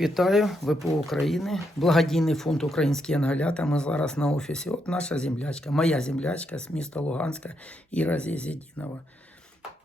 Вітаю ВПО України, благодійний фонд Українські Янголята. Ми зараз на офісі. От наша землячка, моя землячка з міста Луганська Іра Зезідінова.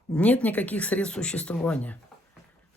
Нет никаких средств существования.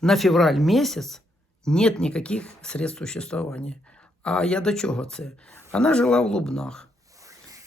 На февраль місяць нет никаких средств существования. А я до чого це? Вона жила в Лубнах.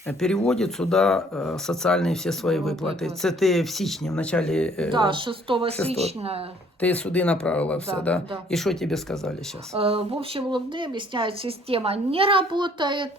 Е, Переводить сюди е, соціальні всі свої виплати. Це ти в січні, в началі. е, Да, 6 шестого. січня. Ти сюди направила все, да? Да, да. І що тобі сказали зараз? Э, В общем, Лубны объясняют, система не работает,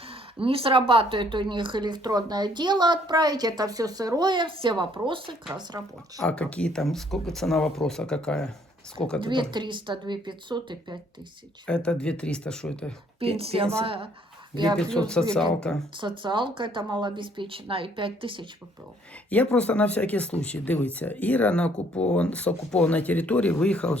не срабатывает у них электронное дело отправить, это все сырое, все вопросы к разработчику. А какие там, сколько цена вопроса какая? Сколько ты 2 там? 300, 2 500 и 5 тысяч. Это 2300, что это? Пе- Пенсия моя. 2500 плюс две пи- социалка. Социалка это малообеспеченная и 5 тысяч ВПО. Я просто на всякий случай, дивіться, Іра на окупован, з окупованной территории выехала в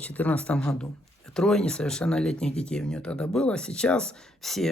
2014 году. Трое несовершеннолетних детей у нее тогда было. Сейчас все.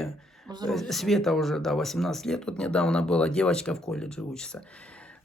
Э, Взрослые. Света уже, да, 18 лет, вот недавно была, девочка в колледже учится.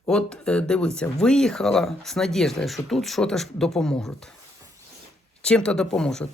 От е, дивіться, виїхала з надіждою, що тут щось допоможуть. Чим-то допоможуть.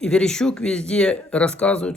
І Верещук везде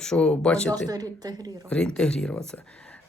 що Мы бачите, должны реинтегрировать. реінтегруватися.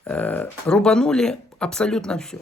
Е, рубанули абсолютно все.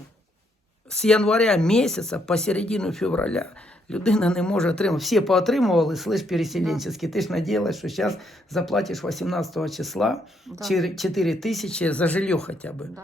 З января місяця по середину февраля людина не може отримати. Всі поотримували, слиш переселенчески. Ти ж надіялась, що зараз заплатиш 18 числа Да. 4 тисячі за жилье хоча б. Да.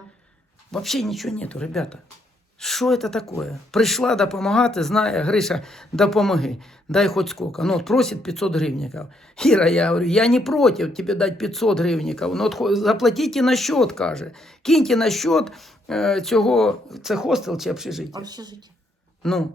Вообще нічого нету, ребята. Що це таке? Прийшла допомагати, знає, Гриша, допомоги, дай хоч сколько. Ну, от просить 500 гривників. Іра, я говорю, я не проти тебе дати 500 гривників. Ну, от заплатіть на счет, каже. Киньте на счет е, цього, це хостел чи общежиття. Общежитие. Ну,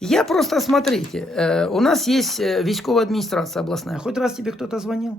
я просто, смотрите, е, у нас є е, військова адміністрація обласна. Хоч раз тебе хтось дзвонив?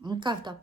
Никогда.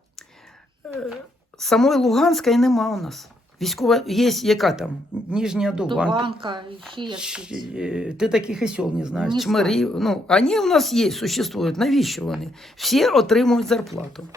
Самої Луганської нема у нас. Військова є, яка там? Нижня. Дубанка, еще якісь. Е, Ти таких і не знаєш. Не Чмирів. Ну, вони у нас є, существують. Навіщо вони? Всі отримують зарплату.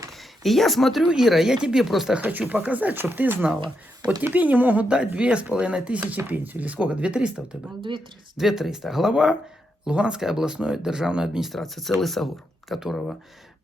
І я смотрю, Іра, я тобі просто хочу показати, щоб ти знала. От тобі не можуть дати 2,5 тисячі пенсію. Или сколько? 2300 у тебе? 2 300. 2300. Глава Луганської обласної державної адміністрації. Це Лисогор, которого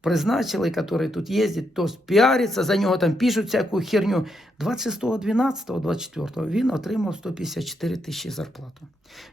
призначили, который тут їздить, то піариться, за нього там пишуть всяку херню. 26.12, 24 він отримав 154 тисячі зарплату.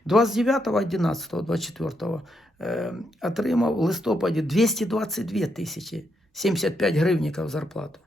29, 11, 24 е, отримав в листопаді 222 тисячі, 75 гривників зарплату.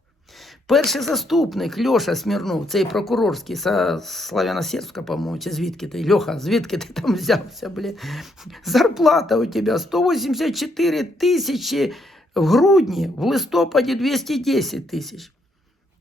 Перший заступник Льоша Смірнов, цей прокурорський з Славяно-Сербська, по-моєму, чи звідки ти? Льоха, звідки ти там взявся, блін? Зарплата у тебе 184 тисячі в грудні, в листопаді 210 тисяч.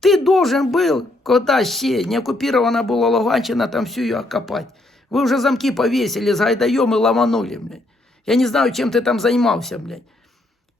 Ты должен был, когда ще не оккупирована была Луганщина, там всю ее окопать. Вы уже замки повесили с Гайдаем и ломанули, блядь. Я не знаю, чем ты там занимался, блядь.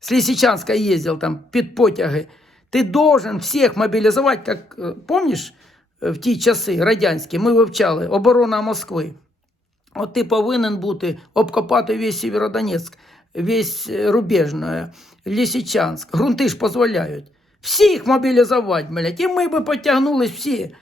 С Лисичанска ездил там, під потяги. Ти должен всіх мобілізувати, як, е, помніш, е, в ті часи радянські, ми вивчали оборона Москви. От ти повинен бути обкопати весь Сєвєродонецьк, весь е, Лисичанск. Лисичанськ. Грунти ж дозволяють. Всіх мобілізувати, блядь. І ми би потягнулись всі.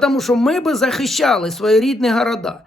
Тому що ми би захищали свої рідні города.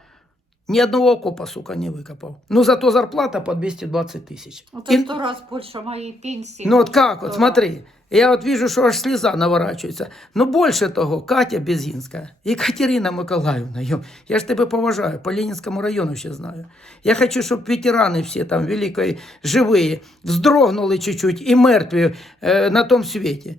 Ні одного окопа, сука, не викопав. Ну, зато зарплата по 220 тисяч. Это І- сто раз больше моей пенсии. Ну от как, вот смотри, я от вижу, що аж слеза наворачується. Ну більше того, Катя Безінська і Катерина Миколаївна, я ж тебе поважаю, по Ленінському району ще знаю. Я хочу, щоб ветерани всі там великої живі, вздрогнули чуть-чуть і мертві е, на тому світі.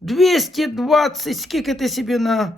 220, скільки ти собі на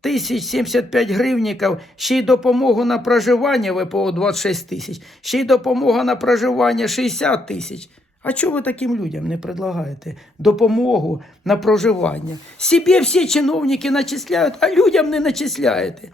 тисяч 75 гривників, ще й допомогу на проживання ВПО 26 тисяч, ще й допомога на проживання 60 тисяч. А чого ви таким людям не предлагаєте допомогу на проживання? Себе всі чиновники начисляють, а людям не начисляєте.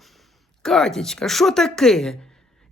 Катечка, що таке?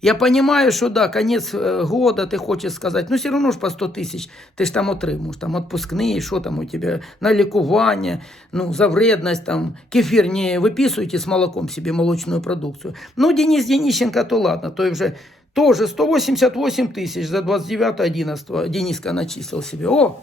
Я понимаю, що да, конец е, года ти хочеш сказати, ну все одно ж по 100 тисяч ти ж там отримуєш, там отпускний, що там у тебе на лікування, ну за вредність, там кефір не виписуйте з молоком собі молочну продукцію. Ну, Денис Денищенко, то ладно, той вже тоже 188 тисяч за 29.11 Дениска начислив собі. О!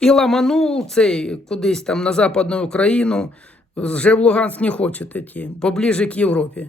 І ламанув цей кудись там на Западну Україну. Вже в Луганськ не хочете йти, поближе к Європі.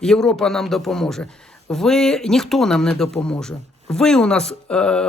Європа нам допоможе. Ви ніхто нам не допоможе. Ви у нас е,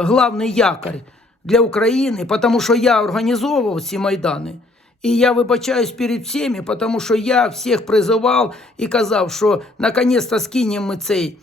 главний якорь для України, тому що я організовував ці майдани. І я вибачаюсь перед всіми, тому що я всіх призивав і казав, що наконець-то скинемо ми цей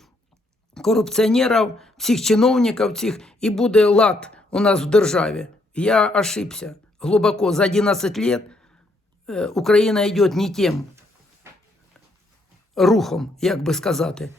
корупціонерів, всіх чиновників цих, і буде лад у нас в державі. Я ошибся глибоко. За 11 лет е, Україна йде не тим рухом, як би сказати.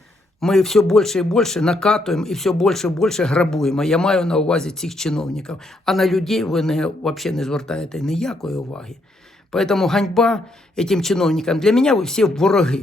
Ми все більше і більше накатуємо і все більше і більше грабуємо. Я маю на увазі цих чиновників. А на людей ви не, взагалі не звертаєте ніякої уваги. Поэтому ганьба этим чиновникам. Для мене ви всі вороги.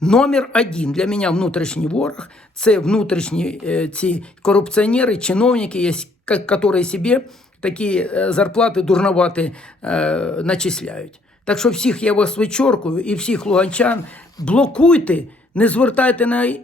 Номер один для мене внутрішній ворог це внутрішні е, ці корупціонери, чиновники, які собі такі е, зарплати дурноваті е, начисляють. Так що всіх я вас вичоркую і всіх луганчан блокуйте, не звертайте на е,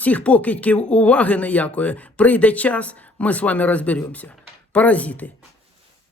цих покидьків уваги ніякої. Прийде час, ми з вами розберемося. Паразити.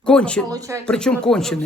Получается, Причем сто-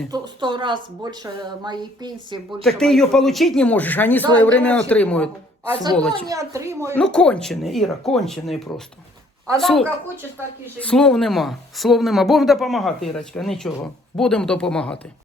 Сто, сто раз больше моей пенсии, больше Так ти її моих- получить не можеш, вони Да, своєвременно я вообще отримують. могу. А Сволочі. зато не отримують. Ну, кончені, Іра, кончені просто. а слов- нам как хочешь, так и живи. Слов нема. Слов нема. Будемо допомагати, Ірочка, нічого. Будемо допомагати.